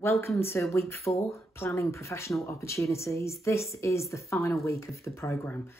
Welcome to week four, Planning Professional Opportunities. This is the final week of the programme.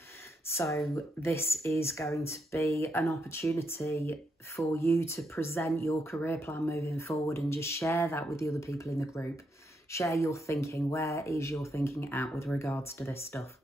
So this is going to be an opportunity for you to present your career plan moving forward and just share that with the other people in the group. Share your thinking. Where is your thinking at with regards to this stuff?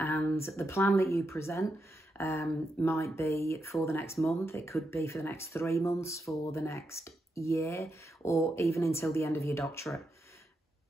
And the plan that you present um, might be for the next month. It could be for the next three months, for the next year or even until the end of your doctorate.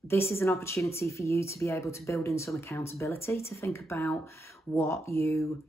This is an opportunity for you to be able to build in some accountability, to think about what you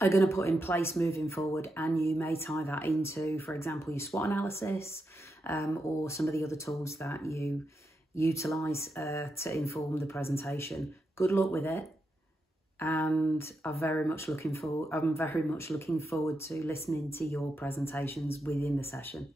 are going to put in place moving forward and you may tie that into, for example, your SWOT analysis um, or some of the other tools that you utilise uh, to inform the presentation. Good luck with it and I'm very much looking for I'm very much looking forward to listening to your presentations within the session.